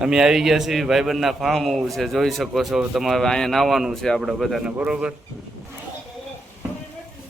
અમે આવી ગયા છીએ ભાઈબંધના ફાર્મ આવું છે, જોઈ શકો છો તમારે અહીંયા નાવાનું છે આપણે બધાને, બરાબર?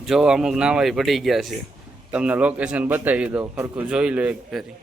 જો અમુક નાવાય પડી ગયા છે. તમને લોકેશન બતાવી દઉં ફરખું જોઈ લો એક ફેરી.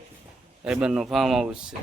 ભાઈબંધનું ફાર્મ હાઉસ છે.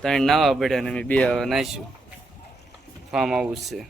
ત્રણ નાવા પડ્યા ને અમે બે નાખ્યું ફાર્મ હાઉસ છે.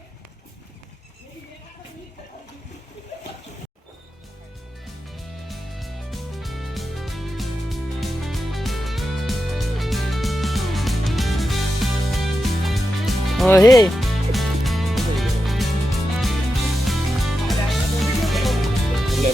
હે.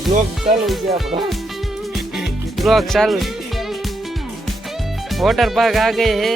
બ્લોગ ચાલુ છે આપણો બ્લોગ ચાલુ. વોટર પાર્ક આ ગઈ હે.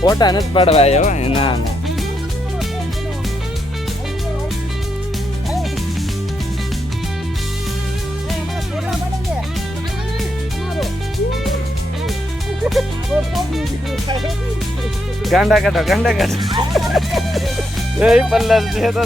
ફોટા નથી પાડવા આવ્યો ના ના ગાંડા કાઢો ગાંડા કાઢો. એ પલ્લર છે તો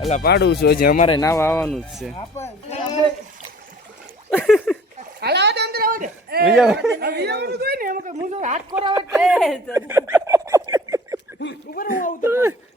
એટલે પાડું છું હજી અમારે નાવા આવવાનું જ છે.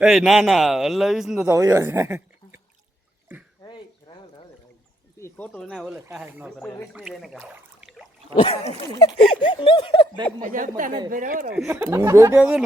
એ ના ના હલાવીશ ને તો હોય છું ને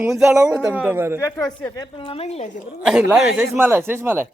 મૂંઝાળો હું તમ તમારે. બેઠો છે પેટ્રોલ ના માંગી લે છે બરોબર એ લાવે ચશ્મા લાય ચશ્મા લાય.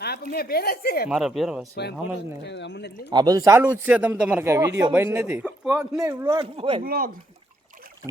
હા પણ મેં પહેરે જ છે. મારા પહેરવા છે સમજ ને અમને જ લઈ આ બધું ચાલુ જ છે તમે તમારે કઈ વીડિયો બંધ નથી.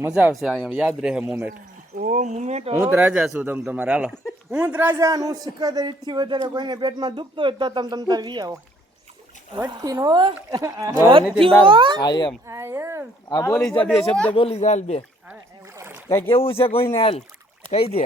મજા આવશે અહીંયા યાદ રહે મુમેન્ટ. ઓ મુમેન્ટ હું રાજા છું તમે તમારે હાલો. હું રાજા હું સિકંદરથી વધારે કોઈને પેટમાં દુખતો હોય તો તમે તમ તાર વી આવો. નો? એમ. આ બોલી જા બે શબ્દ બોલી જા બે. કઈ કેવું છે કોઈને હાલ? કહી દે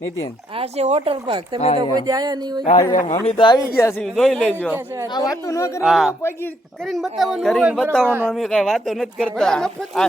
નીતિન. આ છે વોટર પાર્ક. તમે તો કોઈ આયા નહીં હોય. હા એમ. અમે તો આવી ગયા છીએ જોઈ લેજો. આ વાતો ન કરવાનું કોઈ કરીને બતાવવાનું કરીને બતાવવાનું અમે કઈ વાતો નથી કરતા.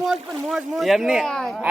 મોજ પણ મોજ મોજ એમને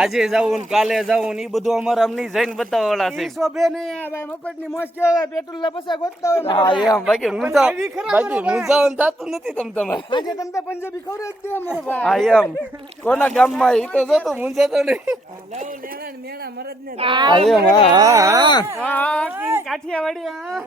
આજે જાવું ને કાલે જાવું ને એ બધું અમારે અમને જઈને બતાવવાના છે. ઈ શોભે નહીં આ ભાઈ મફતની મોજ કેવાય પેટ્રોલ ના પૈસા ગોતતા હોય હા એમ બાકી હું તો બાકી હું જાવું થતું નથી તમ તમારે. આજે તમ તો પંજાબી ખબર જ દે અમારો ભાઈ. હા એમ. કોના ગામમાં? એ તો જોતો મૂંઝાતો નહીં. લવ લેણા મેણા મરદ ને હા માં કાઠિયાવાડી હા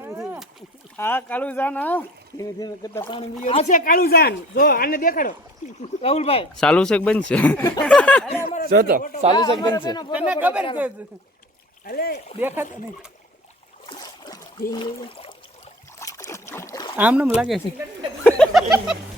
હા કાળુ હા. ધીમે ધીમે કરતા પાણી પીએ આ છે કાળુજાન જો આને દેખાડો. રાહુલભાઈ. સાલુ શેક બનશે. જો તો સાલુ શેક બનશે. તને ખબર છે? અલે. દેખાત નહીં. આમ નામ લાગે છે.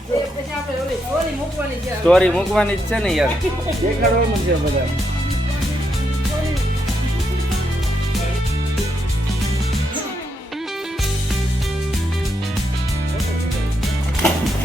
પછી આપણે ઓલી ચોરી મૂકવાની છે સ્ટોરી મૂકવાની જ છે ને યાર. દેખાડવાનું છે બધા.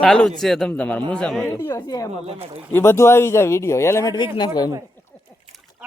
ચાલુ જ છે તમ તમારે એમાં એ બધું આવી જાય વીડિયો એલિમેન્ટ વીક નાખો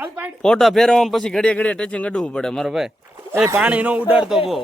પાડ ફોટો ફેરવવામાં પછી ઘડીએ ઘડીએ ટચિંગ અડવું પડે મારો ભાઈ. એ પાણી નો ઉડાડતો બહુ.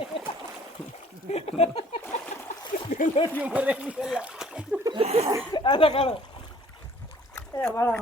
આ કાઢો એ વાળા